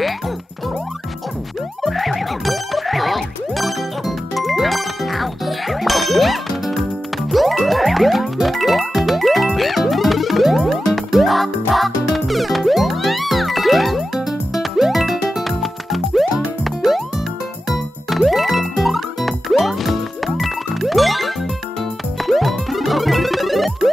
どどっち?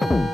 Bye.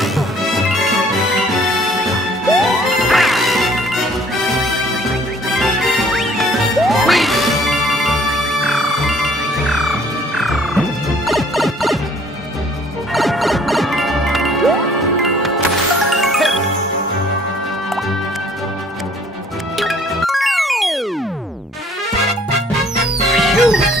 Woo!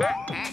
Uh-huh.